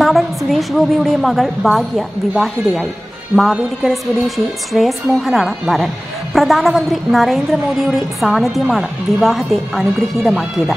നടൻ സുരേഷ് ഗോപിയുടെ മകൾ ഭാഗ്യ വിവാഹിതയായി. മാവേലിക്കര സ്വദേശി ശ്രേയസ് മോഹനാണ് വരൻ. പ്രധാനമന്ത്രി നരേന്ദ്രമോദിയുടെ സാന്നിധ്യമാണ് വിവാഹത്തെ അനുഗ്രഹീതമാക്കിയത്.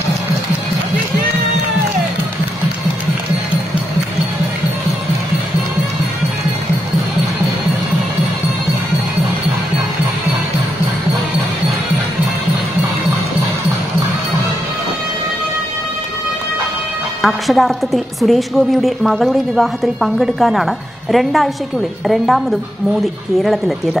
അക്ഷരാർത്ഥത്തിൽ സുരേഷ് ഗോപിയുടെ മകളുടെ വിവാഹത്തിൽ പങ്കെടുക്കാനാണ് രണ്ടാഴ്ചയ്ക്കുള്ളിൽ രണ്ടാമതും മോദി കേരളത്തിലെത്തിയത്.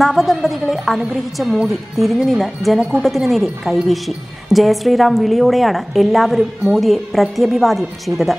നവദമ്പതികളെ അനുഗ്രഹിച്ച മോദി തിരിഞ്ഞുനിന്ന് ജനക്കൂട്ടത്തിന് നേരെ കൈവീശി. ജയശ്രീറാം വിളിയോടെയാണ് എല്ലാവരും മോദിയെ പ്രത്യഭിവാദ്യം ചെയ്തത്.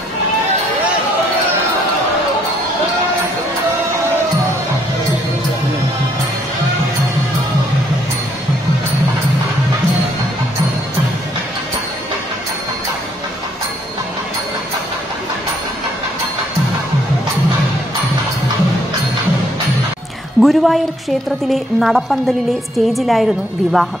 ഗുരുവായൂർ ക്ഷേത്രത്തിലെ നടപ്പന്തലിലെ സ്റ്റേജിലായിരുന്നു വിവാഹം.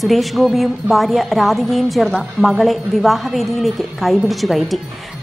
സുരേഷ് ഗോപിയും ഭാര്യ രാധികയും ചേർന്ന് മകളെ വിവാഹവേദിയിലേക്ക് കൈപിടിച്ചു കയറ്റി.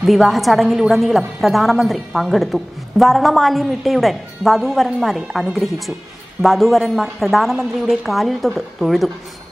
വിവാഹ ചടങ്ങിലുടനീളം പ്രധാനമന്ത്രി പങ്കെടുത്തു. വർണമാലിയും ഇട്ടയുടൻ വധൂവരന്മാരെ അനുഗ്രഹിച്ചു. വധൂവരന്മാർ പ്രധാനമന്ത്രിയുടെ കാലിൽ തൊട്ട് തൊഴുതു.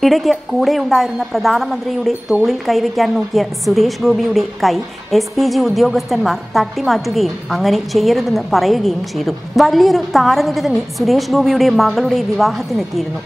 ഇടയ്ക്ക് കൂടെയുണ്ടായിരുന്ന പ്രധാനമന്ത്രിയുടെ തോളിൽ കൈവയ്ക്കാൻ നോക്കിയ സുരേഷ് ഗോപിയുടെ കൈ എസ് പി ജി ഉദ്യോഗസ്ഥന്മാർ തട്ടിമാറ്റുകയും അങ്ങനെ ചെയ്യരുതെന്ന് പറയുകയും ചെയ്തു. വലിയൊരു താരനിര തന്നെ സുരേഷ് ഗോപിയുടെ മകളുടെ വിവാഹത്തിനെത്തിയിരുന്നു.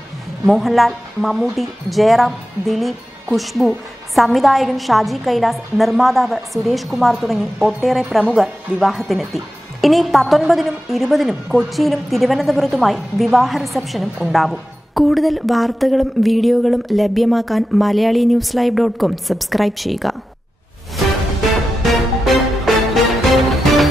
മോഹൻലാൽ മമ്മൂട്ടി ജയറാം ദിലീപ് ഖുഷ്ബു സംവിധായകൻ ഷാജി കൈലാസ് നിർമ്മാതാവ് സുരേഷ് കുമാർ തുടങ്ങി ഒട്ടേറെ പ്രമുഖർ വിവാഹത്തിനെത്തി. ഇനി പത്തൊൻപതിനും ഇരുപതിനും കൊച്ചിയിലും തിരുവനന്തപുരത്തുമായി വിവാഹ റിസപ്ഷനും ഉണ്ടാവും. കൂടുതൽ വാർത്തകളും വീഡിയോകളും ലഭ്യമാക്കാൻ Malayali news live dot com subscribe ചെയ്യുക.